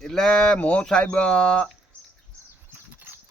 એટલે મો સાહેબ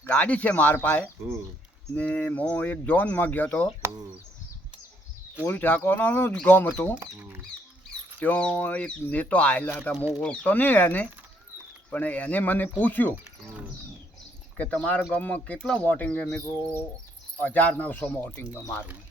ગાડી છે માર પાસે. ને મો એક જોનમાં ગયો હતો. કોળી ઠાકોરનું જ ગામ હતું. ત્યાં એક નેતો આવેલા હતા હું ઓળખતો નહીં એને. પણ એને મને પૂછ્યું કે તમારા ગામમાં કેટલા વોટિંગ છે? મેં કહું હજાર નવસોમાં વોટિંગમાં મારું.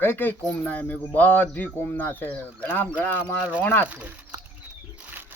કઈ કઈ કોમના મેં કહું બધી કોમના છે. ઘણા ઘણા અમારા રોણા છે.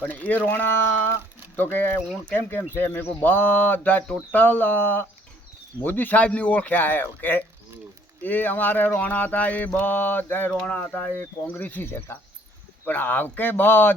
પણ એ રોણા તો કે હું કેમ કેમ છે? મેં કહું બધા ટોટલ મોદી સાહેબની ઓળખે આવ્યા કે એ અમારે રોણા હતા, એ બધા રોણા હતા, એ કોંગ્રેસી જ હતા. પણ આવકે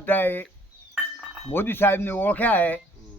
કે એ મોદી સાહેબને ઓળખ્યા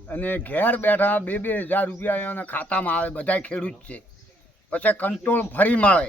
અને ઘેર બેઠા બે બે હજાર રૂપિયા એના ખાતામાં આવે બધા ખેડૂત છે. પછી કંટ્રોલ ફરી મળે.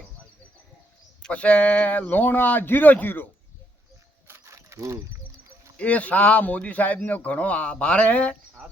પછી લોણ જીરો જીરો એ શાહ મોદી સાહેબનો ઘણો આભાર હે.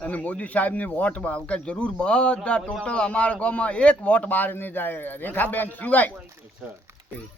અને મોદી સાહેબની વોટ કે જરૂર બધા ટોટલ અમારા ગામમાં એક વોટ બહાર નહીં જાય. રેખાબેન સિવાય.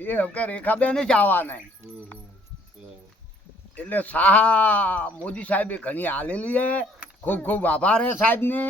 એ હવે રેખાબેન જ આવવાના. એટલે શાહ મોદી સાહેબે ઘણી હાલેલી છે ખૂબ ખૂબ આભાર હે સાહેબને.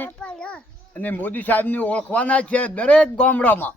અને મોદી સાહેબને ઓળખવાના છે દરેક ગામડામાં.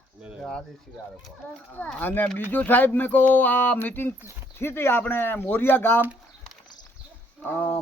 અને બીજું સાહેબ મેં કહું, આ મિટિંગ થઈ આપણે મોરિયા ગામ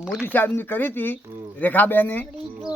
મોદી સાહેબની કરી હતી હમ.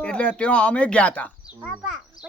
એટલે ત્યાં અમે ગયા હતા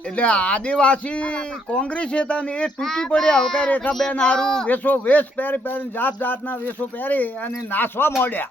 એટલે આદિવાસી કોંગ્રેસ હતા ને એ તૂટી પડ્યા હવે રેખાબેન હારું વેસો વેશ પહેરી પહેરીને જાત જાતના વેસો પહેરી અને નાસવા મોડ્યા.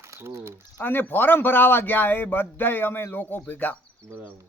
અને ફોરમ ભરાવા ગયા એ બધાય અમે લોકો ભેગા. બરાબર.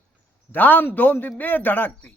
ધામધૂમથી બે ધડકતી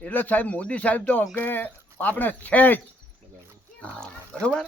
એટલે સાહેબ મોદી સાહેબ તો હવે આપણે છે જ. હા બરોબર?